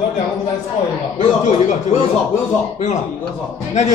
要两个不再凑一个，不用就一个，不用凑，不用凑，不用了，一个凑。那就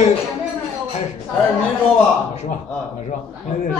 开始。开始您说吧，我说？啊，是吧？那那什么，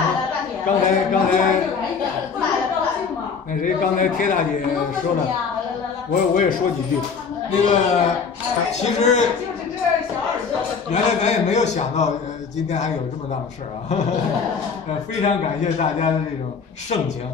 刚才刚才那谁刚才铁大姐说了，我我也说几句。那个其实原来咱也没有想到，呃，今天还有这么大的事儿啊。呃，非常感谢大家的这种盛情。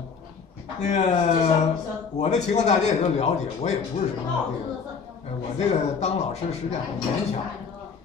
那个我的情况大家也都了解，我也不是什么这个，呃，我这个当老师实际上很勉强，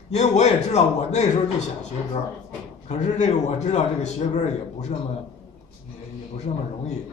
因为我也知道我那时候就想学歌儿，可是这个我知道这个学歌儿也不是那么，也也不是那么容易。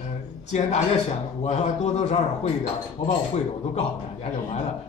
呃，既然大家想我要多多少少会一点儿，我把我会的我都告诉大家就完了，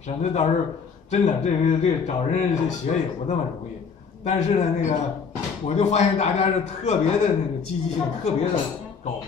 省得到时候真的这个这个找人学也不那么容易。但是呢，那个我就发现大家是特别的那个积极性，特别的。高，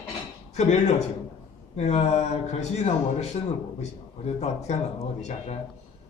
特别热情。那个可惜呢，我这身子骨不行，我就到天冷了，我得下山。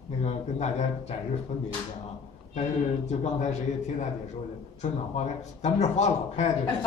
那个跟大家暂时分别一下啊。但是就刚才谁听大姐说的，春暖花开，咱们这花老开，这个。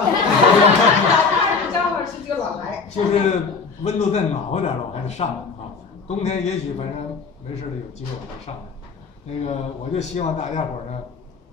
是这个老来。就是温度再暖和点了，我还得上来啊。冬天也许反正没事了，有机会我再上来。那个我就希望大家伙呢，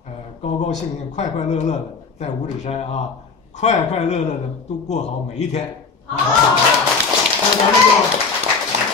呃，高高兴兴、快快乐乐的在五指山啊。快快乐乐的都过好每一天。好，那咱们就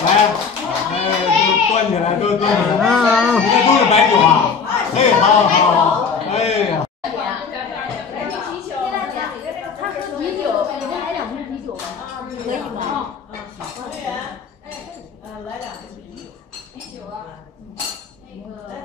来，哎，都端起来，都端起来。你看都是白酒啊。哎，好好好，哎呀。他是啤酒，你们来两瓶啤酒可以吗？服务员，呃，来两瓶啤酒。啤酒啊。哎，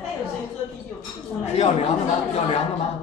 还有谁喝啤酒？要凉的吗？要凉的吗？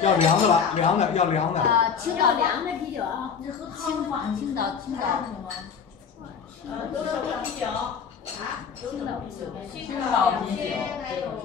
要凉的吧，凉的要凉的。啊，青岛啤酒啊，你喝青岛青岛青岛什么？呃，都是喝啤酒。啊，青岛啤酒。青岛啤酒。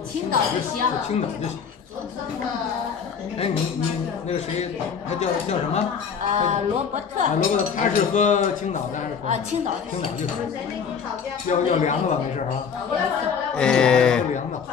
青岛就行。青岛就行。哎，你你那个谁，他叫叫什么？呃，罗伯特。啊，罗伯特，他是喝青岛的还是喝？啊，青岛。青岛就行。要要凉的吧，没事啊。哎。凉的。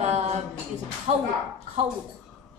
呃就是扣扣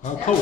扣扣